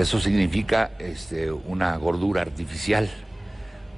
Eso significa este, una gordura artificial,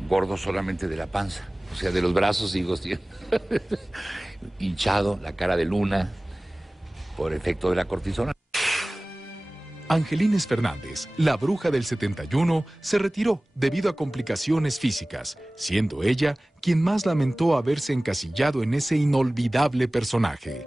gordo solamente de la panza, o sea, de los brazos, digo, hinchado, la cara de luna, por efecto de la cortisona. Angelines Fernández, la bruja del 71, se retiró debido a complicaciones físicas, siendo ella quien más lamentó haberse encasillado en ese inolvidable personaje.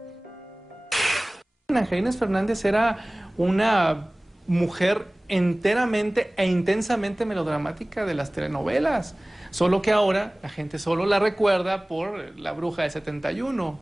Angelines Fernández era una mujer enteramente e intensamente melodramática de las telenovelas, solo que ahora la gente solo la recuerda por La Bruja del 71.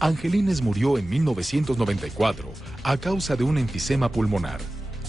Angelines murió en 1994 a causa de un enfisema pulmonar.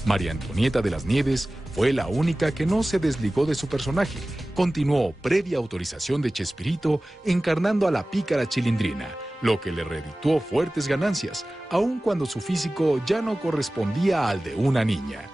María Antonieta de las Nieves fue la única que no se desligó de su personaje. Continuó, previa autorización de Chespirito, encarnando a la pícara chilindrina, lo que le redituó fuertes ganancias, aun cuando su físico ya no correspondía al de una niña.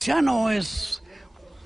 Ya no es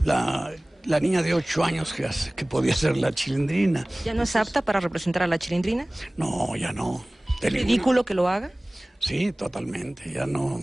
la la niña de ocho años que, que podía ser la chilindrina. ¿Ya no es apta para representar a la chilindrina? No, ya no. ¿Ridículo que lo haga? Sí, totalmente, ya no.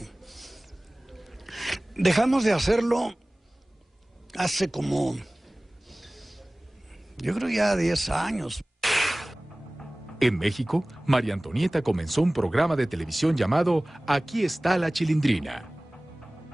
Dejamos de hacerlo hace como, yo creo ya 10 años. En México, María Antonieta comenzó un programa de televisión llamado Aquí está la chilindrina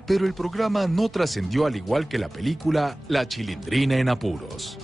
pero el programa no trascendió al igual que la película La Chilindrina en Apuros.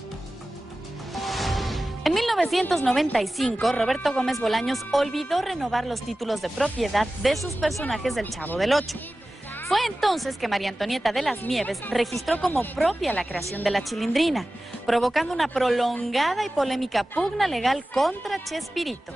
En 1995, Roberto Gómez Bolaños olvidó renovar los títulos de propiedad de sus personajes del Chavo del Ocho. Fue entonces que María Antonieta de las Nieves registró como propia la creación de la chilindrina, provocando una prolongada y polémica pugna legal contra Chespirito.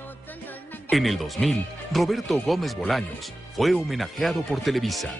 En el 2000, Roberto Gómez Bolaños fue homenajeado por Televisa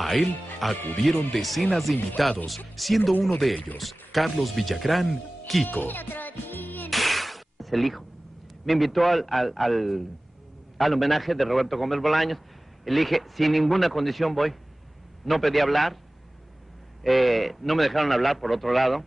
a él acudieron decenas de invitados, siendo uno de ellos Carlos Villagrán, Kiko. Es el hijo. Me invitó al, al, homenaje de Roberto Gómez Bolaños. Le dije, sin ninguna condición voy. No pedí hablar. Eh, no me dejaron hablar por otro lado.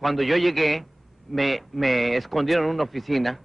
Cuando yo llegué, me, me escondieron en una oficina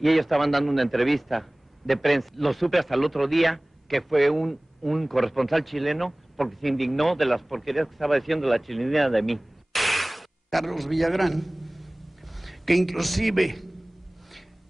y ellos estaban dando una entrevista de prensa. Lo supe hasta el otro día que fue un un corresponsal chileno porque se indignó de las porquerías que estaba diciendo la chilenidad de mí. Carlos Villagrán, que inclusive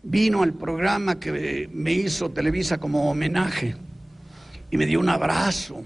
vino al programa que me hizo Televisa como homenaje y me dio un abrazo.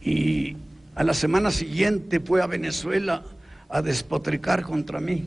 Y a la semana siguiente fue a Venezuela a despotricar contra mí.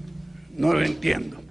No lo entiendo.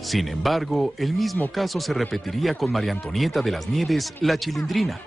Sin embargo, el mismo caso se repetiría con María Antonieta de las Nieves, la Chilindrina.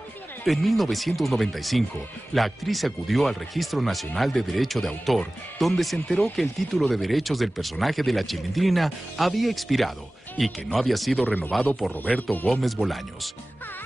En 1995, la actriz acudió al Registro Nacional de Derecho de Autor, donde se enteró que el título de derechos del personaje de la Chilindrina había expirado y que no había sido renovado por Roberto Gómez Bolaños.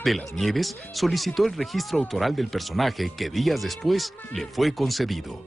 De las Nieves solicitó el registro autoral del personaje que días después le fue concedido.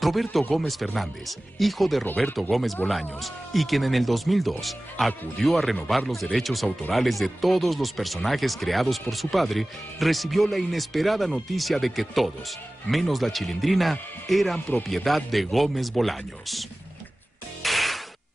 Roberto Gómez Fernández, hijo de Roberto Gómez Bolaños, y quien en el 2002 acudió a renovar los derechos autorales de todos los personajes creados por su padre, recibió la inesperada noticia de que todos, menos la chilindrina, eran propiedad de Gómez Bolaños.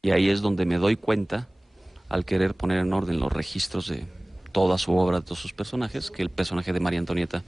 Y ahí es donde me doy cuenta, al querer poner en orden los registros de toda su obra, de todos sus personajes, que el personaje de María Antonieta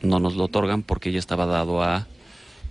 no nos lo otorgan porque ella estaba dado a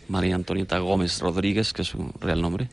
María Antonieta Gómez Rodríguez, que es su real nombre.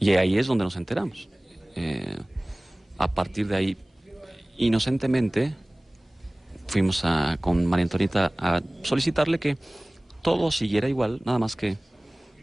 Y ahí es donde nos enteramos. Eh, a partir de ahí, inocentemente, fuimos a, con María Antonieta a solicitarle que todo siguiera igual, nada más que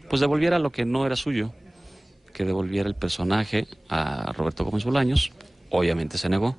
pues devolviera lo que no era suyo, que devolviera el personaje a Roberto Gómez Bolaños. Obviamente se negó.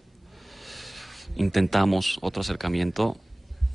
Intentamos otro acercamiento,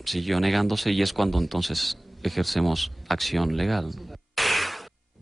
siguió negándose y es cuando entonces ejercemos acción legal.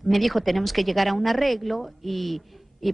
Me dijo, tenemos que llegar a un arreglo y,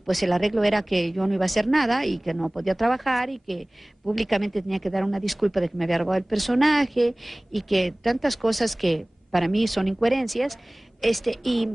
pues el arreglo era que yo no iba a hacer nada y que no podía trabajar y que públicamente tenía que dar una disculpa de que me había robado el personaje y que tantas cosas que para mí son incoherencias. Este, y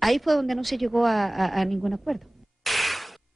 ahí fue donde no se llegó a ningún acuerdo.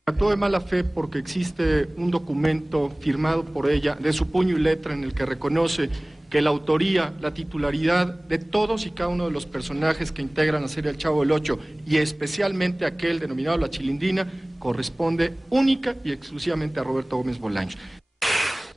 Actuó de mala fe porque existe un documento firmado por ella de su puño y letra en el que reconoce que la autoría, la titularidad de todos y cada uno de los personajes que integran la serie El Chavo del Ocho y especialmente aquel denominado La Chilindrina corresponde única y exclusivamente a Roberto Gómez Bolaños.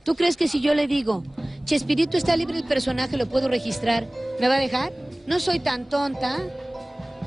¿Tú crees que si yo le digo, Chespirito está libre el personaje, lo puedo registrar, ¿me va a dejar? No soy tan tonta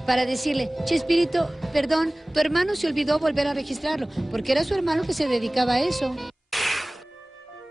para decirle, Chespirito, perdón, tu hermano se olvidó volver a registrarlo, porque era su hermano que se dedicaba a eso.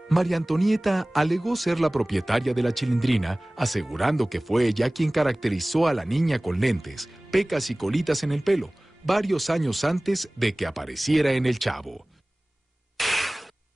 María Antonieta alegó ser la propietaria de la chilindrina, asegurando que fue ella quien caracterizó a la niña con lentes, pecas y colitas en el pelo, varios años antes de que apareciera en El Chavo.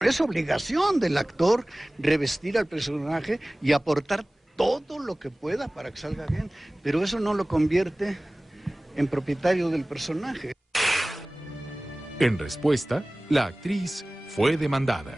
Es obligación del actor revestir al personaje y aportar todo lo que pueda para que salga bien, pero eso no lo convierte en propietario del personaje. En respuesta, la actriz fue demandada.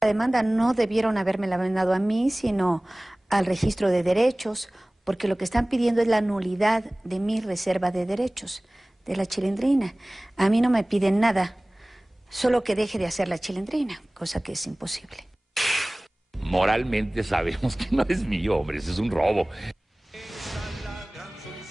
La demanda no debieron haberme la mandado a mí, sino al registro de derechos, porque lo que están pidiendo es la nulidad de mi reserva de derechos, de la chilindrina. A mí no me piden nada, solo que deje de hacer la chilindrina, cosa que es imposible. Moralmente sabemos que no es mío, hombre, ese es un robo.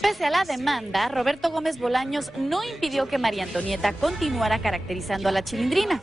Pese a la demanda, Roberto Gómez Bolaños no impidió que María Antonieta continuara caracterizando a la chilindrina.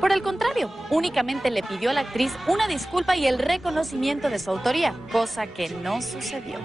Por el contrario, únicamente le pidió a la actriz una disculpa y el reconocimiento de su autoría, cosa que no sucedió.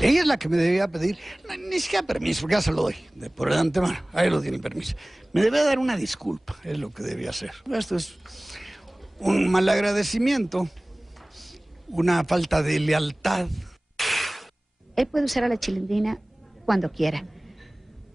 Ella es la que me debía pedir, ni siquiera permiso, porque ya se lo doy, de por el antemano, ahí lo tiene permiso. Me debía dar una disculpa, es lo que debía hacer. Esto es un mal agradecimiento, una falta de lealtad. Él puede usar a la chilindrina cuando quiera.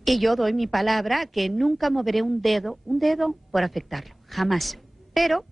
Y yo doy mi palabra que nunca moveré un dedo, un dedo por afectarlo, jamás. Pero,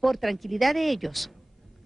por tranquilidad de ellos,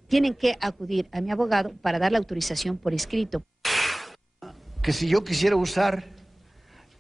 tienen que acudir a mi abogado para dar la autorización por escrito. Que si yo quisiera usar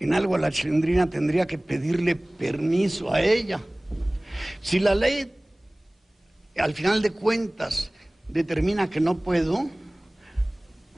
en algo a la chilindrina, tendría que pedirle permiso a ella. Si la ley, al final de cuentas, determina que no puedo,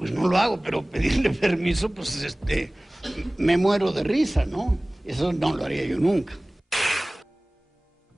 pues no lo hago, pero pedirle permiso, pues este, me muero de risa, ¿no? Eso no lo haría yo nunca.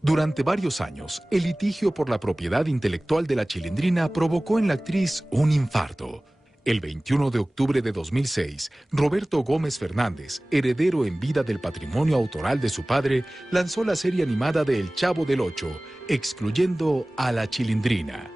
Durante varios años, el litigio por la propiedad intelectual de la chilindrina provocó en la actriz un infarto. El 21 de octubre de 2006, Roberto Gómez Fernández, heredero en vida del patrimonio autoral de su padre, lanzó la serie animada de El Chavo del Ocho, excluyendo a la chilindrina.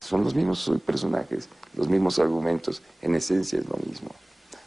Son los mismos personajes, los mismos argumentos, en esencia es lo mismo.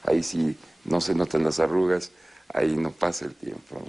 Ahí sí no se notan las arrugas, ahí no pasa el tiempo.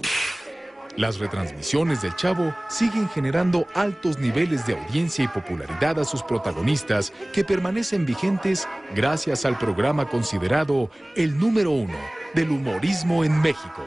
Las retransmisiones del Chavo siguen generando altos niveles de audiencia y popularidad a sus protagonistas que permanecen vigentes gracias al programa considerado el número uno del humorismo en México.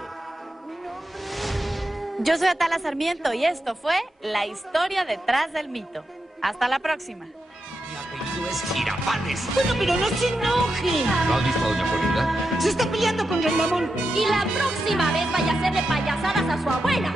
Yo soy Atala Sarmiento y esto fue La historia detrás del mito. Hasta la próxima. Mi apellido es Girapanes. Bueno, pero no se enoje. ¿No has visto a Doña Florinda? Se está peleando con Rendamón. Y la próxima vez vaya a hacerle payasadas a su abuela.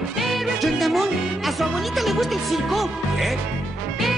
Rendamón, ¿a su abuelita le gusta el circo? ¿Qué?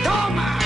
¡Toma!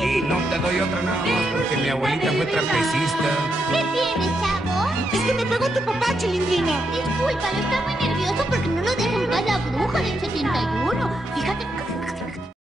Y no te doy otra nada más porque mi abuelita fue trapecista. ¿Qué tienes, chavo? Es que me pegó tu papá, Chilindrina. Discúlpalo, está muy nervioso porque no lo deja en paz la bruja del 71. Fíjate